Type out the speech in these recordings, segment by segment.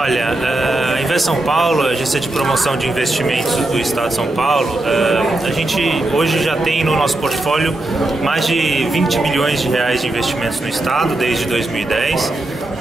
Olha, eh, a Invest São Paulo, a agência de promoção de investimentos do Estado de São Paulo, eh, a gente hoje já tem no nosso portfólio mais de 20 bilhões de reais de investimentos no Estado desde 2010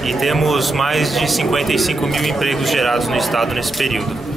e temos mais de 55 mil empregos gerados no Estado nesse período.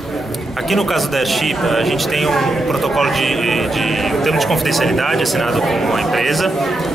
Aqui no caso da Airship, a gente tem um protocolo de, de um termo de confidencialidade assinado com a empresa.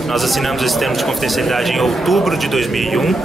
Nós assinamos esse termo de confidencialidade em outubro de 2001,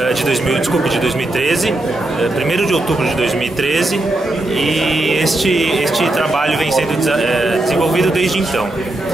eh, de 2000, desculpe, de 2013, 1 eh, de outubro de 2013, e este, este trabalho vem sendo eh, desenvolvido desde então.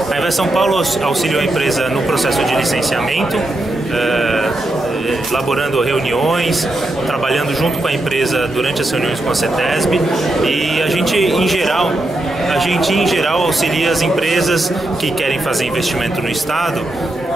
A Invest São Paulo auxiliou a empresa no processo de licenciamento, elaborando reuniões, trabalhando junto com a empresa durante as reuniões com a CETESB e a gente, em geral, a gente em geral auxilia as empresas que querem fazer investimento no estado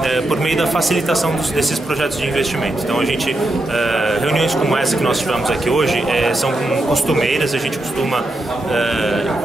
é, por meio da facilitação dos, desses projetos de investimento. Então a gente é, reuniões como essa que nós tivemos aqui hoje é, são costumeiras. A gente costuma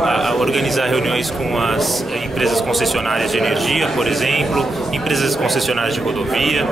a, a organizar reuniões com as empresas concessionárias de energia, por exemplo, empresas concessionárias de rodovia.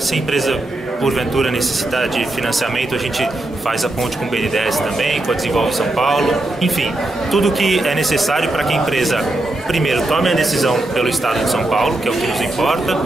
Se a empresa porventura necessitar de financiamento, a gente faz a ponte com o BNDES também, com a Desenvolve São Paulo. Enfim, tudo que é necessário para que a empresa, primeiro, tome a decisão pelo Estado de São Paulo, que é o que nos importa,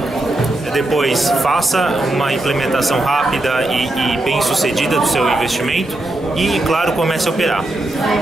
depois faça uma implementação rápida e, e bem sucedida do seu investimento e, claro, comece a operar.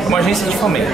Uma agência de fomento.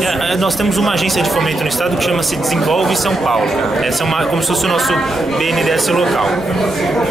É, é, nós temos uma agência de fomento no estado que chama-se Desenvolve São Paulo. Essa é uma, como se fosse o nosso BNDES local.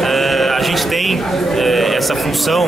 É, é, essa função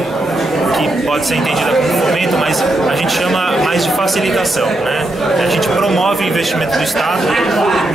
que pode ser entendida como fomento, mas a gente chama mais de facilitação. Né? A gente promove o investimento do Estado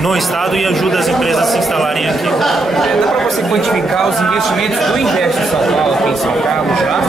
no Estado e ajuda as empresas a se instalarem aqui. Dá para você quantificar os investimentos do Invest em São Paulo, aqui em São Carlos já?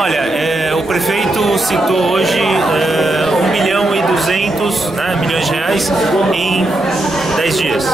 Olha, é, o prefeito citou hoje é, 1 bilhão 200 né, milhões de reais em 10 dias.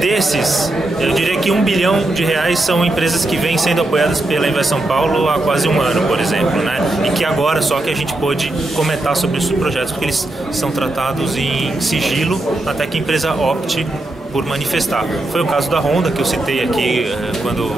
Desses, eu diria que 1 bilhão de reais são empresas que vêm sendo apoiadas pela Invest São Paulo há quase um ano, por exemplo, né? E que agora só que a gente pôde comentar sobre esses projetos, porque eles são tratados em sigilo até que a empresa opte por manifestar. Foi o caso da Honda, que eu citei aqui eh, quando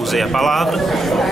usei a palavra,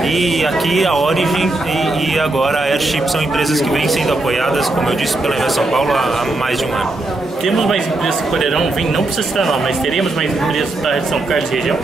e aqui a Origin e, e, agora a Airship são empresas que vêm sendo apoiadas, como eu disse, pela Invest São Paulo há, há, mais de um ano. Temos mais empresas que poderão vir, não precisa citar não, mas teremos mais empresas para São Carlos e região?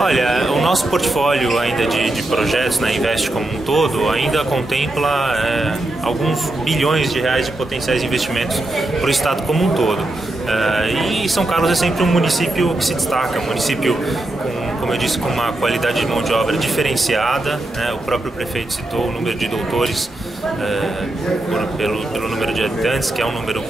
Olha, o nosso portfólio ainda de, de projetos na Invest como um todo ainda contempla é, alguns bilhões de reais de potenciais investimentos para o estado como um todo. É, e São Carlos é sempre um município que se destaca, um município com, como eu disse, com uma qualidade de mão de obra diferenciada. Né? O próprio prefeito citou o número de doutores é, por, pelo, pelo número de habitantes, que é um número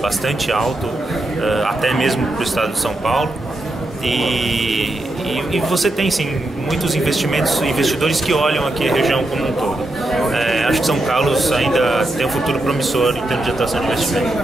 bastante alto, é, até mesmo para o estado de São Paulo. E, e, e, você tem sim muitos investimentos, investidores que olham aqui a região como um todo. É, acho que São Carlos ainda tem um futuro promissor em termos de atração de investimento.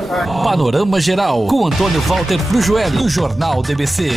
Panorama Geral com Antônio Walter Frujoelli, do Jornal DBC.